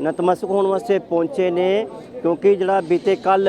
ਨਤਮਸਤਕ ਹੋਣ ਵਾਸਤੇ ਪਹੁੰਚੇ ਨੇ ਕਿਉਂਕਿ ਜਿਹੜਾ ਬੀਤੇ ਕੱਲ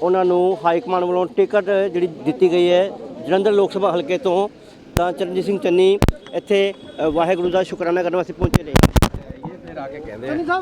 ਉਹਨਾਂ ਨੂੰ ਹਾਈ ਕਮਾਂਡ ਵੱਲੋਂ ਟਿਕਟ ਜਿਹੜੀ ਦਿੱਤੀ ਗਈ ਹੈ ਜਲੰਧਰ ਲੋਕ ਸਭਾ ਹਲਕੇ ਤੋਂ ਤਾਂ ਚਰਨਜੀਤ ਸਿੰਘ ਚੰਨੀ ਇੱਥੇ ਵਾਹਿਗੁਰੂ ਦਾ ਸ਼ੁਕਰਾਨਾ ਕਰਨ ਵਾਸਤੇ ਪਹੁੰਚੇ ਨੇ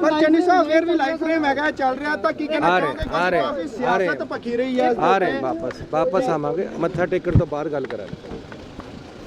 ਪਰ ਚੰਨੀ ਸਾਹਿਬ ਫੇਰ ਵੀ ਲਾਈਫ ਫਰੇਮ ਹੈਗਾ ਚੱਲ ਰਿਹਾ ਤਾਂ ਕੀ ਕਹਿਣਾ ਆ ਰਹੇ, ਚਾਹੋਗੇ ਆ ਰਹੇ, ਕਾਫੀ ਆ ਰਹੇ। ਸਿਆਸਤ ਭਖੀ ਰਹੀ ਹੈ ਇਸ ਦੇ ਆ ਰਹੇ ਉੱਤੇ। ਵਾਪਸ ਵਾਪਸ ਆਵਾਂਗੇ ਮੱਥਾ ਟੇਕਣ ਤੋਂ ਬਾਅਦ ਗੱਲ ਕਰਾਂਗੇ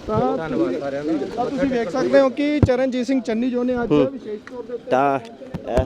ਤਾਂ ਧੰਨਵਾਦ ਸਾਰਿਆਂ ਦਾ। ਤਾਂ ਤੁਸੀਂ ਵੇਖ ਸਕਦੇ ਹੋ ਕਿ ਚਰਨਜੀਤ ਸਿੰਘ ਚੰਨੀ ਜੋ ਨੇ ਅੱਜ ਵਿਸ਼ੇਸ਼ ਤੌਰ ਦੇ ਉੱਤੇ ਤਾਂ ਅ,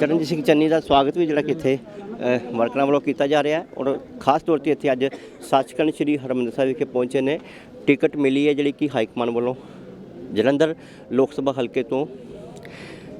ਚਰਨਜੀਤ ਸਿੰਘ ਚੰਨੀ ਦਾ ਸਵਾਗਤ ਵੀ ਜਿਹੜਾ ਕਿ ਇੱਥੇ ਅ, ਵਰਕਰਾਂ ਵੱਲੋਂ ਕੀਤਾ ਜਾ ਰਿਹਾ ਹੈ। ਔਰ ਖਾਸ ਤੌਰ ਤੇ ਇੱਥੇ ਅੱਜ ਸੱਚਖੰਡ ਸ੍ਰੀ ਹਰਮੰਦਰ ਸਾਹਿਬ ਵਿਖੇ ਪਹੁੰਚੇ ਨੇ। ਟਿਕਟ ਮਿਲੀ ਹੈ ਜਿਹੜੀ ਕਿ ਹਾਈ ਕਮਾਂਡ ਵੱਲੋਂ। ਜਲੰਧਰ ਲੋਕ ਸਭਾ ਹਲਕੇ ਤੋਂ।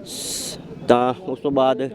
ਸ- ਤਾਂ ਉਸ ਤੋਂ ਬਾਅਦ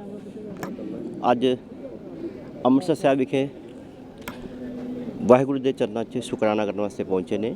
ਅੱਜ ਅੰਮ੍ਰਿਤਸਰ ਸਾਹਿਬ ਵਿਖੇ ਵਾਹਿਗੁਰੂ ਦੇ ਚਰਨਾਂ 'ਚ ਸ਼ੁਕਰਾਨਾ ਕਰਨ ਵਾਸਤੇ ਪਹੁੰਚੇ ਨੇ।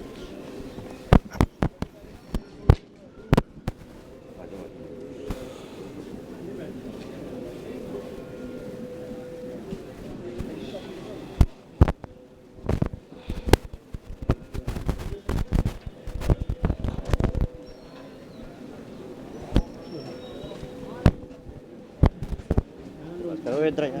ਕਰੋ ਇਧਰ ਆ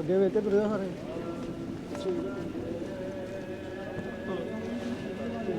ਅੱਗੇ ਵੇਖ ਕੇ ਤੁਰੇ ਸਾਰੇ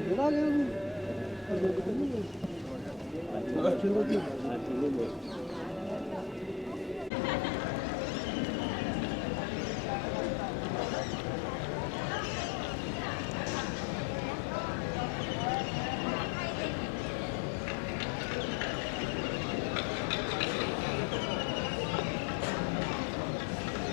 ਜਿਹੜਾ ਹਰ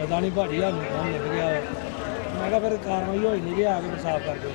ਪਤਾ ਨਹੀਂ ਭਾਜੀ ਆ ਫੋਨ ਲੱਗ ਗਿਆ। ਮੈਂ ਕਿਹਾ ਫਿਰ ਕਾਰਵਾਈ ਹੋਈ ਨਹੀਂ ਵੀ ਆ ਕੇ ਸਾਫ਼ ਕਰ ਦਿਓ।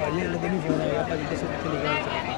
ਭਾਜੀ, ਅਗਲੇ ਦਿਨ ਹੀ ਫੋਨ ਆਇਆ, ਭਾਜੀ, ਦੱਸੋ ਕਿੱਥੇ ਲਿਖਿਆ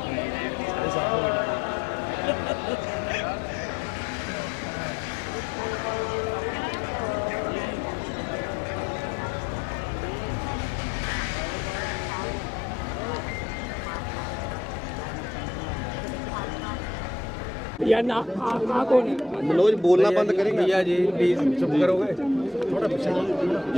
ਮਨੋਜ ਬੋਲਣਾ ਬੰਦ ਕਰੇਗਾ ਭਈਆ ਜੀ ਪਲੀਜ਼ ਚੁੱਪ ਕਰੋਗੇ।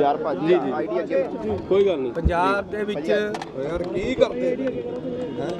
ਯਾਰ ਭਾਜੀ ਆਈਡੀਆ ਕੋਈ ਗੱਲ ਨਹੀਂ। ਪੰਜਾਬ ਦੇ ਵਿੱਚ ਯਾਰ ਕੀ ਕਰਦੇ?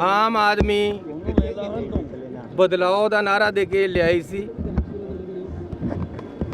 ਆਮ ਆਦਮੀ ਬਦਲਾਅ ਦਾ ਨਾਰਾ ਦੇ ਕੇ ਲਿਆਈ ਸੀ।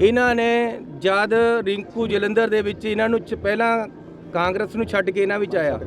ਇਹਨਾਂ ਨੇ ਜਦ ਰਿੰਕੂ ਜਲੰਧਰ ਦੇ ਵਿੱਚ ਇਹਨਾਂ ਨੂੰ ਪਹਿਲਾਂ ਕਾਂਗਰਸ ਨੂੰ ਛੱਡ ਕੇ ਇਹਨਾਂ ਵਿੱਚ ਆਇਆ।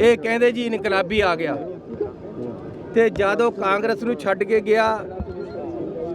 ਇਹ ਕਹਿੰਦੇ ਜੀ ਇਨਕਲਾਬੀ ਆ ਗਿਆ। ਤੇ ਜਦੋਂ ਕਾਂਗਰਸ ਨੂੰ ਛੱਡ ਕੇ ਗਿਆ,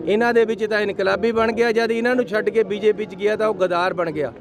ਇਹਨਾਂ ਦੇ ਵਿੱਚ ਤਾਂ ਇਨਕਲਾਬੀ ਬਣ ਗਿਆ। ਜਦ ਇਹਨਾਂ ਨੂੰ ਛੱਡ ਕੇ ਬੀਜੇਪੀ ਚ ਗਿਆ ਤਾਂ ਉਹ ਗਦਾਰ ਬਣ ਗਿਆ।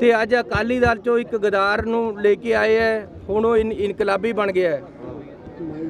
ਤੇ ਅੱਜ ਅਕਾਲੀ ਦਲ ਚੋਂ ਇੱਕ ਗਦਾਰ ਨੂੰ ਲੈ ਕੇ ਆਏ ਹੈ, ਹੁਣ ਉਹ ਇਨ- ਇਨਕਲਾਬੀ ਬਣ ਗਿਆ ਹੈ।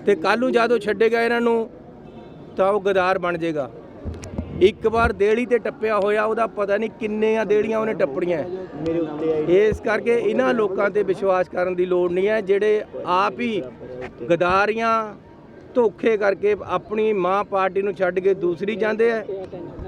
ਤੇ ਕੱਲ੍ਹ ਨੂੰ ਜਦੋਂ ਛੱਡੇਗਾ ਇਹਨਾਂ ਨੂੰ, ਤਾਂ ਉਹ ਗਦਾਰ ਬਣ ਜਾਏਗਾ। ਇੱਕ ਵਾਰ ਦੇਲੀ ਤੇ ਟੱਪਿਆ ਹੋਇਆ, ਉਹਦਾ ਪਤਾ ਨਹੀਂ ਕਿੰਨੀਆਂ ਦੇਲੀਆਂ ਉਹਨੇ ਟੱਪਣੀਆਂ ਇਸ ਕਰਕੇ ਇਹਨਾਂ ਲੋਕਾਂ ਤੇ ਵਿਸ਼ਵਾਸ ਕਰਨ ਦੀ ਲੋੜ ਨਹੀਂ ਹੈ, ਜਿਹੜੇ ਆਪ ਹੀ ਗਦਾਰੀਆਂ ਧੋਖੇ ਕਰਕੇ ਆਪਣੀ ਮਾਂ ਪਾਰਟੀ ਨੂੰ ਛੱਡ ਕੇ ਦੂਸਰੀ ਜਾਂਦੇ ਆ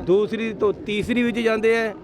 ਦੂਸਰੀ ਤੋਂ ਤੀਸਰੀ ਵਿੱਚ ਜਾਂਦੇ ਆ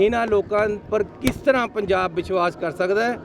ਇਹਨਾਂ ਲੋਕਾਂ ਪਰ ਕਿਸ ਤਰ੍ਹਾਂ ਪੰਜਾਬ ਵਿਸ਼ਵਾਸ ਕਰ ਸਕਦਾ ਹੈ?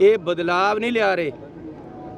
ਇਹ ਬਦਲਾਵ ਨਹੀਂ ਲਿਆ ਰਹੇ।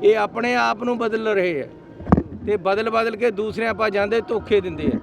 ਇਹ ਆਪਣੇ ਆਪ ਨੂੰ ਬਦਲ ਰਹੇ ਹੈ। ਤੇ ਬਦਲ ਬਦਲ ਕੇ ਦੂਸਰਿਆਂ ਪਾ ਜਾਂਦੇ, ਧੋਖੇ ਦਿੰਦੇ ਆ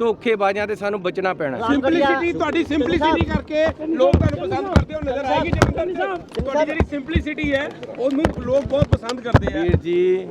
ਧੋਖੇਬਾਜ਼ਾਂ ਤੇ ਸਾਨੂੰ ਬਚਣਾ ਪੈਣਾ ਸਿੰਪਲੀਸਿਟੀ ਤੁਹਾਡੀ ਸਿੰਪਲੀਸਿਟੀ ਕਰਕੇ ਲੋਕ ਤੁਹਾਨੂੰ ਪਸੰਦ ਕਰਦੇ ਹੋ ਨਜ਼ਰ ਆਏਗੀ ਜਲੰਧਰ ਚ ਤੁਹਾਡੀ ਜਿਹੜੀ ਸਿੰਪਲੀਸਿਟੀ ਹੈ ਉਹਨੂੰ ਲੋਕ ਬਹੁਤ ਪਸੰਦ ਕਰਦੇ ਆ। ਵੀਰ ਜੀ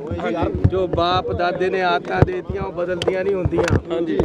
ਜੋ ਬਾਪ ਦਾਦੇ ਨੇ ਆਦਤਾਂ ਦੇਤੀਆਂ ਉਹ ਬਦਲਦੀਆਂ ਨਹੀਂ ਹੁੰਦੀਆਂ। ਹਾਂਜੀ।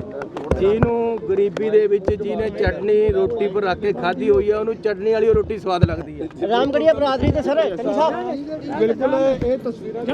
ਜਿਹਨੂੰ ਗਰੀਬੀ ਦੇ ਵਿੱਚ ਜਿਹਨੇ ਚਟਨੀ ਰੋਟੀ ਪਰ ਰੱਖ ਕੇ ਖਾਧੀ ਹੋਈ ਆ ਉਹਨੂੰ ਚਟਨੀ ਵਾਲੀ ਰੋਟੀ ਸਵਾਦ ਲੱਗਦੀ ਹੈ ਰਾਮਗੜੀਆ ਬਰਾਦਰੀ ਤੇ ਸਰ ਸਾਹਿਬ। ਬਿਲਕੁਲ ਇਹ ਤਸਵੀਰਾਂ